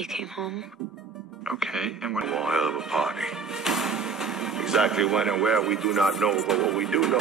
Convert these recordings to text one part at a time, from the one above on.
You came home. Okay, and what? One hell of a party. Exactly when and where we do not know, but what we do know.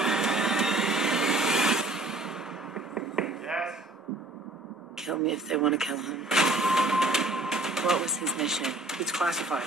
Kill me if they want to kill him. What was his mission? It's classified.